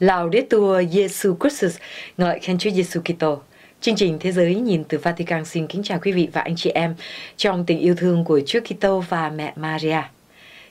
Laudetur Jesu Christus, ngợi khen Chúa Giêsu Kitô. Chương trình Thế giới nhìn từ Vatican xin kính chào quý vị và anh chị em trong tình yêu thương của Chúa Kitô và mẹ Maria.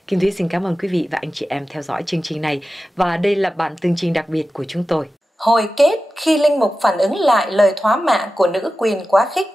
Kim Thúy xin cảm ơn quý vị và anh chị em theo dõi chương trình này và đây là bản tương trình đặc biệt của chúng tôi. Hồi kết khi linh mục phản ứng lại lời thoá mạ của nữ quyền quá khích.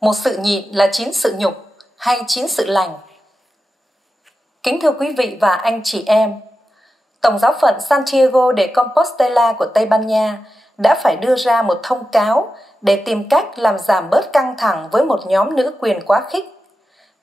Một sự nhịn là chín sự nhục hay chín sự lành. Kính thưa quý vị và anh chị em, Tổng giáo phận Santiago de Compostela của Tây Ban Nha đã phải đưa ra một thông cáo để tìm cách làm giảm bớt căng thẳng với một nhóm nữ quyền quá khích.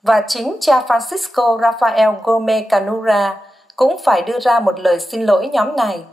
Và chính cha Francisco Rafael Gomez Canura cũng phải đưa ra một lời xin lỗi nhóm này.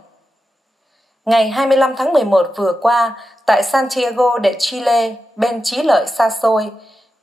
Ngày 25 tháng 11 vừa qua, tại Santiago de Chile, bên trí lợi xa xôi,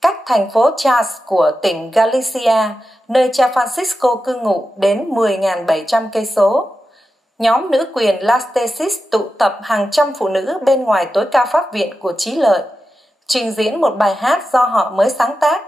cách thành phố Chas của tỉnh Galicia, nơi cha Francisco cư ngụ đến 10.700 cây số. Nhóm nữ quyền Lastesis tụ tập hàng trăm phụ nữ bên ngoài tối cao pháp viện của Trí Lợi, trình diễn một bài hát do họ mới sáng tác,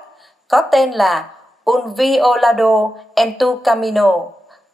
có tên là Un Violado en tu Camino,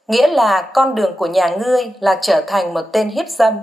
nghĩa là con đường của nhà ngươi là trở thành một tên hiếp dâm,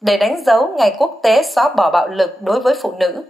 để đánh dấu ngày quốc tế xóa bỏ bạo lực đối với phụ nữ.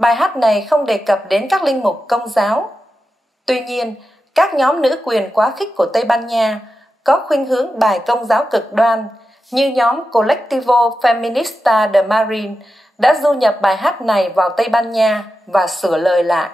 Bài hát này không đề cập đến các linh mục công giáo. Tuy nhiên, các nhóm nữ quyền quá khích của Tây Ban Nha có khuynh hướng bài công giáo cực đoan như nhóm Colectivo Feminista de Marin đã du nhập bài hát này vào Tây Ban Nha và sửa lời lại,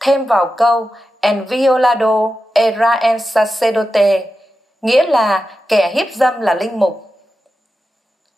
thêm vào câu En violado era en sacerdote, nghĩa là kẻ hiếp dâm là linh mục.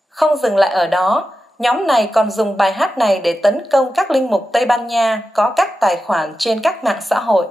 Không dừng lại ở đó, Nhóm này còn dùng bài hát này để tấn công các linh mục Tây Ban Nha có các tài khoản trên các mạng xã hội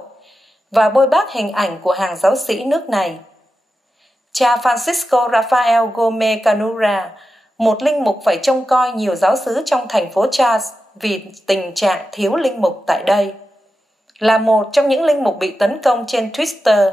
và bôi bác hình ảnh của hàng giáo sĩ nước này. Cha Francisco Rafael Gomez Canura, một linh mục phải trông coi nhiều giáo sứ trong thành phố Charles vì tình trạng thiếu linh mục tại đây, là một trong những linh mục bị tấn công trên Twitter.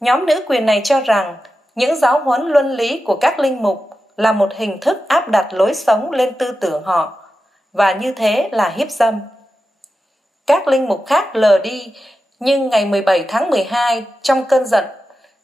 Nhóm nữ quyền này cho rằng những giáo huấn luân lý của các linh mục là một hình thức áp đặt lối sống lên tư tưởng họ và như thế là hiếp dâm. Các linh mục khác lờ đi, nhưng ngày 17 tháng 12 trong cơn giận,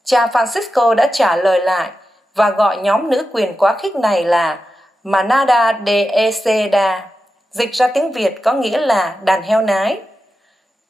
cha Francisco đã trả lời lại và gọi nhóm nữ quyền quá khích này là Manada de Eceda, dịch ra tiếng Việt có nghĩa là đàn heo nái.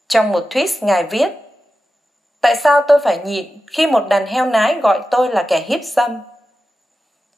Trong một tweet ngài viết, Tại sao tôi phải nhịn khi một đàn heo nái gọi tôi là kẻ hiếp dâm?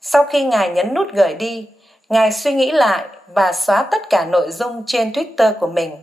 Sau khi Ngài nhấn nút gửi đi, Ngài suy nghĩ lại và xóa tất cả nội dung trên Twitter của mình.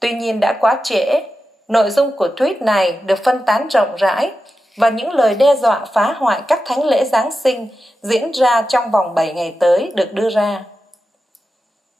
Tuy nhiên đã quá trễ, nội dung của tweet này được phân tán rộng rãi và những lời đe dọa phá hoại các thánh lễ Giáng sinh diễn ra trong vòng 7 ngày tới được đưa ra.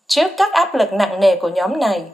Trước các áp lực nặng nề của nhóm này,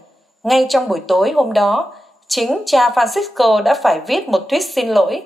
ngay trong buổi tối hôm đó, chính cha Francisco đã phải viết một tweet xin lỗi.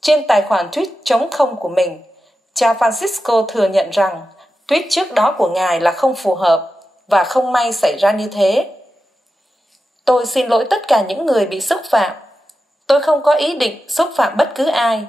Trên tài khoản tweet chống không của mình, Cha Francisco thừa nhận rằng tuyết trước đó của ngài là không phù hợp và không may xảy ra như thế. Tôi xin lỗi tất cả những người bị xúc phạm. Tôi không có ý định xúc phạm bất cứ ai.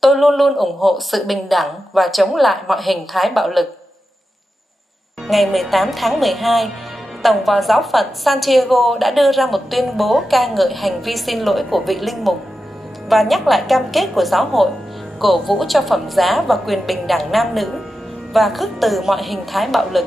Tôi luôn luôn ủng hộ sự bình đẳng và chống lại mọi hình thái bạo lực. Ngày 18 tháng 12, Tổng vào giáo phận Santiago đã đưa ra một tuyên bố ca ngợi hành vi xin lỗi của vị linh mục và nhắc lại cam kết của giáo hội cổ vũ cho phẩm giá và quyền bình đẳng nam nữ và khước từ mọi hình thái bạo lực.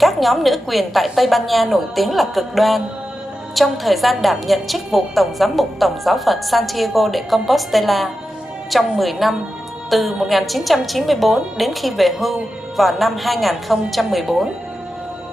Các nhóm nữ quyền tại Tây Ban Nha nổi tiếng là cực đoan. Trong thời gian đảm nhận chức vụ Tổng giám mục Tổng giáo phận Santiago de Compostela trong 10 năm, từ 1994 đến khi về hưu vào năm 2014,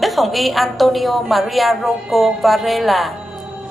Đức Hồng Y Antonio Maria Rocco Varela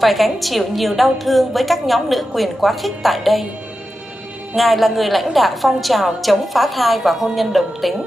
phải gánh chịu nhiều đau thương với các nhóm nữ quyền quá khích tại đây Ngài là người lãnh đạo phong trào chống phá thai và hôn nhân đồng tính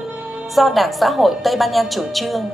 do Đảng Xã hội Tây Ban Nha chủ trương.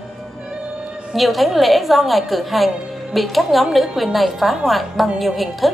Nhiều thánh lễ do Ngài cử hành bị các nhóm nữ quyền này phá hoại bằng nhiều hình thức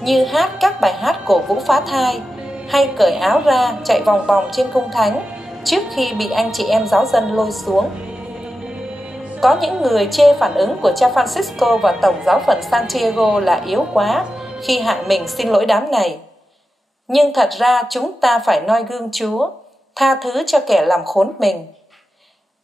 như hát các bài hát cổ vũ phá thai hay cởi áo ra chạy vòng vòng trên cung thánh trước khi bị anh chị em giáo dân lôi xuống. Có những người chê phản ứng của cha Francisco và Tổng giáo phận Santiago là yếu quá khi hạ mình xin lỗi đám này nhưng thật ra chúng ta phải noi gương Chúa, tha thứ cho kẻ làm khốn mình.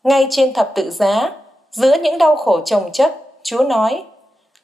Ngay trên thập tự giá, giữa những đau khổ chồng chất, Chúa nói,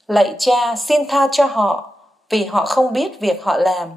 Lạy cha xin tha cho họ, vì họ không biết việc họ làm.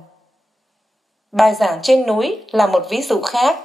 Bài giảng trên núi là một ví dụ khác.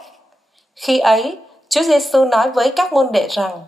Khi ấy, Chúa Giêsu nói với các môn đệ rằng: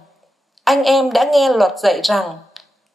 Anh em đã nghe luật dạy rằng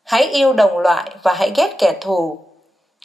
hãy yêu đồng loại và hãy ghét kẻ thù.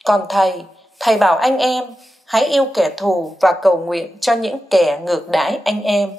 Còn thầy, thầy bảo anh em hãy yêu kẻ thù và cầu nguyện cho những kẻ ngược đãi anh em.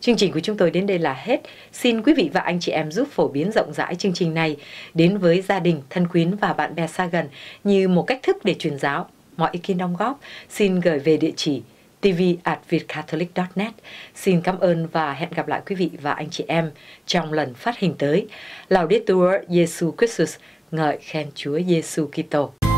Chương trình của chúng tôi đến đây là hết. Xin quý vị và anh chị em giúp phổ biến rộng rãi chương trình này đến với gia đình, thân quyến và bạn bè xa gần như một cách thức để truyền giáo. Mọi ý kiến đóng góp xin gửi về địa chỉ tv at vietcatholic.net. Xin cảm ơn và hẹn gặp lại quý vị và anh chị em trong lần phát hình tới. Laudetur Jesu Christus, ngợi khen Chúa Giêsu Kitô.